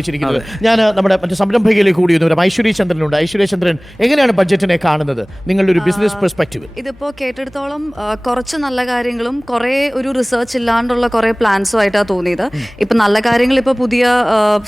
വെച്ചിരിക്കുന്നത്. ഞാൻ നമ്മുടെ മറ്റു സംരംഭകയിലേക്ക് കൂടി വരും ഐശ്വര്യ ചന്ദ്രനുണ്ട്. ഐശ്വര്യ ചന്ദ്രൻ എങ്ങനെയാണ് ബഡ്ജറ്റിനെ കാണുന്നത്? നിങ്ങളുടെ ഒരു ബിസിനസ് പെർസ്പെക്റ്റീവ് ഇതിപ്പോ കേട്ടെടുത്തോളം കുറച്ച് നല്ല കാര്യങ്ങളും കുറേ ഒരു റിസർച്ച് ഇല്ലാണ്ടുള്ള കുറേ പ്ലാൻസും ആയിട്ടാണ് തോന്നിയത് ഇപ്പം നല്ല കാര്യങ്ങൾ ഇപ്പോൾ പുതിയ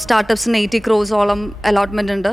സ്റ്റാർട്ടപ്സിന് എയ്റ്റി ക്രോസോളം അലോട്ട്മെന്റ് ഉണ്ട്.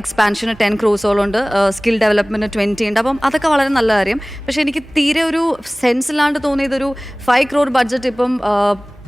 എക്സ്പാൻഷന് ടെൻ ക്രോസോളം ഉണ്ട് സ്കിൽ ഡെവലപ്മെന്റ് ട്വന്റി ഉണ്ട്. അപ്പം അതൊക്കെ വളരെ നല്ല കാര്യം. പക്ഷെ എനിക്ക് തീരെ ഒരു സെൻസ് ഇല്ലാണ്ട് തോന്നിയത് ഒരു ഫൈവ് ക്രോർ ബഡ്ജറ്റ് ഇപ്പം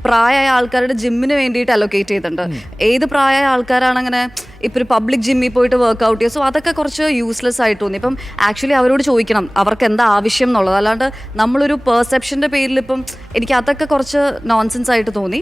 പ്രായമായ ആൾക്കാരുടെ ജിമ്മിന് വേണ്ടിയിട്ട് അലോക്കേറ്റ് ചെയ്തിട്ടുണ്ട്. ഏത് പ്രായമായ ആൾക്കാരാണ് അങ്ങനെ ഇപ്പം ഒരു പബ്ലിക് ജിമ്മിൽ പോയിട്ട് വർക്കൗട്ട് ചെയ്യുക. സോ അതൊക്കെ കുറച്ച് യൂസ്ലെസ് ആയിട്ട് തോന്നി. ഇപ്പം ആക്ച്വലി അവരോട് ചോദിക്കണം അവർക്ക് എന്താ ആവശ്യം എന്നുള്ളത്? അല്ലാണ്ട് നമ്മളൊരു പെർസെപ്ഷന്റെ പേരിൽ ഇപ്പം എനിക്ക് അതൊക്കെ കുറച്ച് നോൺസെൻസ് ആയിട്ട് തോന്നി.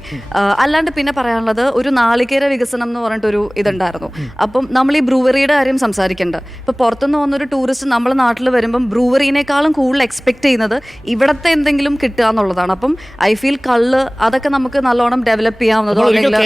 അല്ലാണ്ട് പിന്നെ പറയാനുള്ളത് ഒരു നാളികേര വികസനം എന്ന് പറഞ്ഞിട്ടൊരു ഇതുണ്ടായിരുന്നു. അപ്പം നമ്മൾ ഈ ബ്രൂവറിയുടെ കാര്യം സംസാരിക്കേണ്ടത് ഇപ്പോൾ പുറത്തുനിന്ന് വന്നൊരു ടൂറിസ്റ്റ് നമ്മുടെ നാട്ടിൽ വരുമ്പം ബ്രൂവറിനേക്കാളും കൂടുതൽ എക്സ്പെക്ട് ചെയ്യുന്നത് ഇവിടത്തെ എന്തെങ്കിലും കിട്ടുക എന്നുള്ളതാണ്. അപ്പം ഐ ഫീൽ കള്ള് അതൊക്കെ നമുക്ക് നല്ലോണം ഡെവലപ്പ് ചെയ്യാവുന്നതോ അല്ലെങ്കിൽ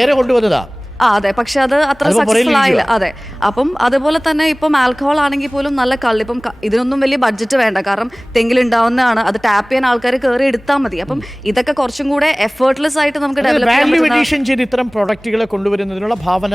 ആ അതെ. പക്ഷെ അത് അത്ര സക്സസ്ഫുൾ ആയില്ല. അതെ. അപ്പം അതുപോലെ തന്നെ ഇപ്പം ആൽക്കഹോൾ ആണെങ്കിൽ പോലും നല്ല കള്ളി. ഇപ്പം ഇതിനൊന്നും വലിയ ബഡ്ജറ്റ് വേണ്ട. കാരണം തെങ്ങിലുണ്ടാവുന്നതാണ്. അത് ടാപ്പ് ചെയ്യാൻ ആൾക്കാർ കയറി എടുത്താൽ മതി. അപ്പം ഇതൊക്കെ കുറച്ചും കൂടെ എഫേർട്ട്ലെസ് ആയിട്ട് നമുക്ക് ഡെവലപ്പ് ഇത്തരം പ്രൊഡക്റ്റുകളെ കൊണ്ടുവരുന്നതിനുള്ള ഭാവന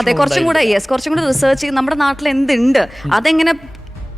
അതെ. കുറച്ചും കൂടെ യെസ് കുറച്ചും കൂടെ റിസർച്ച് ചെയ്ത് നമ്മുടെ നാട്ടിൽ എന്തുണ്ട് അതെങ്ങനെ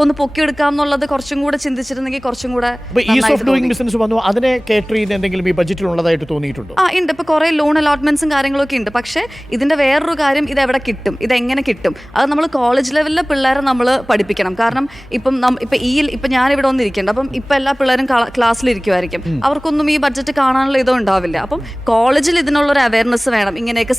ഒന്ന് പൊക്കിയെടുക്കാം എന്നുള്ളത് കുറച്ചും കൂടെ ചിന്തിച്ചിരുന്നെങ്കിൽ കുറച്ചും കൂടെ ഈസ് ഓഫ് ഡൂയിങ്. ബിസിനസ് വന്നു. അതിനെ കേറ്റർ ചെയ്യുന്ന എന്തെങ്കിലും ഈ ബജറ്റിൽ ഉള്ളതായിട്ട് തോന്നിയിട്ടുണ്ടോ? ആ ഉണ്ട്. ഇപ്പൊ കുറെ ലോൺ അലോട്ട്മെന്റ്സും കാര്യങ്ങളൊക്കെ ഉണ്ട്. പക്ഷേ ഇതിന്റെ വേറൊരു കാര്യം ഇത് എവിടെ കിട്ടും? ഇത് എങ്ങനെ കിട്ടും? അത് നമ്മൾ കോളേജ് ലെവലിലെ പിള്ളേരെ നമ്മൾ പഠിപ്പിക്കണം. കാരണം ഇപ്പം ഇപ്പൊ ഈ ഇപ്പൊ ഞാൻ ഇവിടെ വന്നിരിക്കേണ്ട അപ്പം ഇപ്പൊ എല്ലാ പിള്ളേരും ക്ലാസ്സിൽ ഇരിക്കുമായിരിക്കും അവർക്കൊന്നും ഈ ബഡ്ജറ്റ് കാണാനുള്ള ഇതോ ഉണ്ടാവില്ല. അപ്പം കോളേജിൽ ഇതിനുള്ള ഒരു അവയർനെസ് വേണം. ഇങ്ങനെയൊക്കെ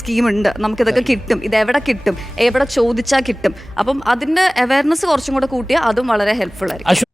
സ്കീം ഉണ്ട്. നമുക്ക് ഇതൊക്കെ കിട്ടും. ഇത് എവിടെ കിട്ടും? എവിടെ ചോദിച്ചാൽ കിട്ടും? അപ്പം അതിന്റെ അവയർനെസ് കുറച്ചും കൂടെ കൂട്ടിയാൽ അതും വളരെ ഹെൽപ്ഫുൾ ആയിരിക്കും.